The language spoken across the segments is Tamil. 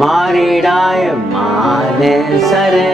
மாறிடாய மாதேசரே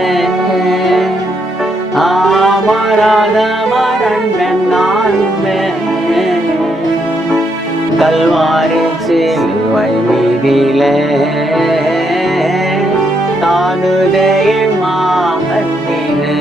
ஆமராத மரண்டன் நான் கல்வாரி சிலுவை மீதிலே. தானுதய மாகத்தினே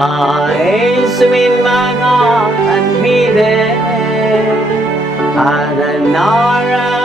ஆயேசுவின் மகா அன்பிதே அதன் நாழமறியலாகுமோ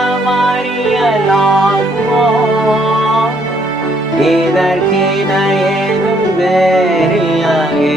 இதற்கின ஏதும் வேறில்லையே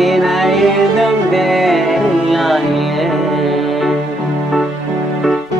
இன ஏதும்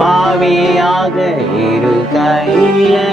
பாவியாக இருக்கையிலே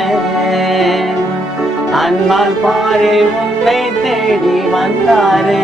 அன்பால் பாரு உன்னை தேடி வந்தாரே.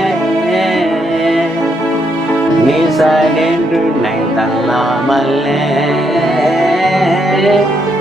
நீசனென்று உன்னை தள்ளாமல்லே.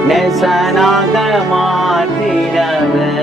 நெசனாக மாற்றிடவே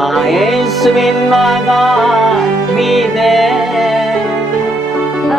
ஆயேசுவின் மகான் மீதே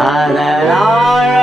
அதனாழ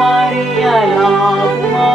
மறியலாமோ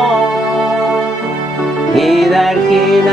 இதற்கின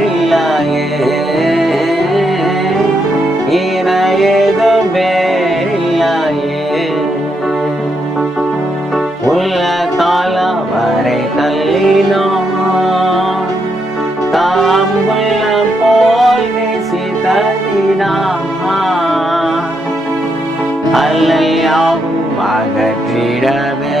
அல்லையாவும் அகற்றிடவே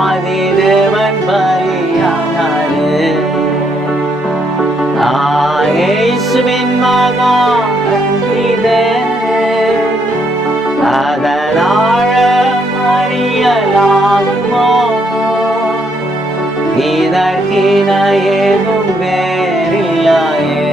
ஆதிதேவன் பலியானாரு ஆயேசுவின் மகா அன்பிதே அதனாழ அறியலாமோ இதற்கின வேறில்லாயே வேறில்லையே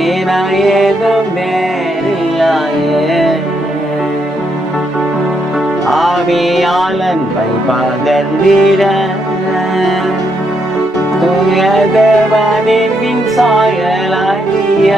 இன ஆவியாளன் வைபகந்திட தூயதேவனின் மின் சாயலாகிய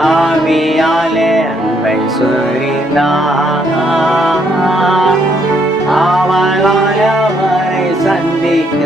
ஆவியாலே அன்பை சுரிந்தார் அவளாய் அவரை சந்திக்க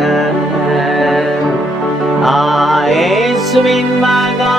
ஆயேசுவின் மகா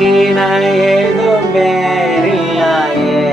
இதற்கின ஏதும் வேறில்லையே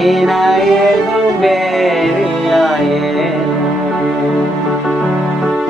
இன ஏதும் வேறில்லையே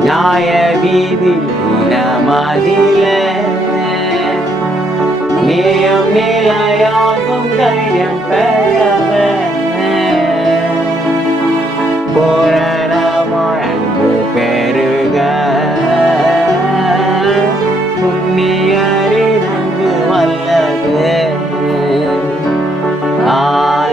நியாய வீதி மதிலே நீயும் நிலையாகும் தைரியம் பெறவே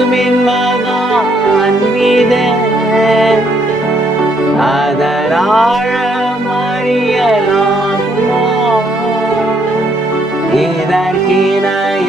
ஆயேசுவின் மகா அன்பிதே அதனாழ மறியலாமோ இதற்கின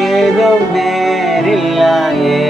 ஏதும் வேறில்லையே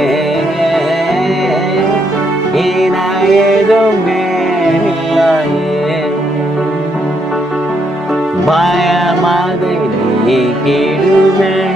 இன ஏதும் வேறில்லையே பயமாதிரி நீக்கிடுமே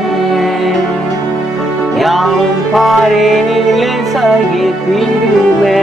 பாறையிலே பாரினிலே சகித்திடுமே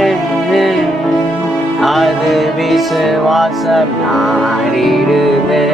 அது விசுவாசம் நாடிடுமே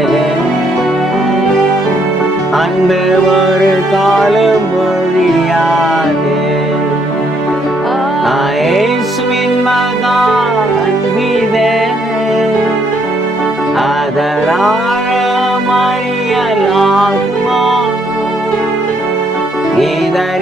அன்பு ஒரு காலம் மொழியாது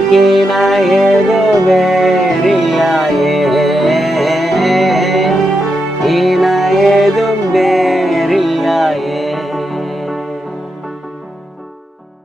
que nadie yo vería.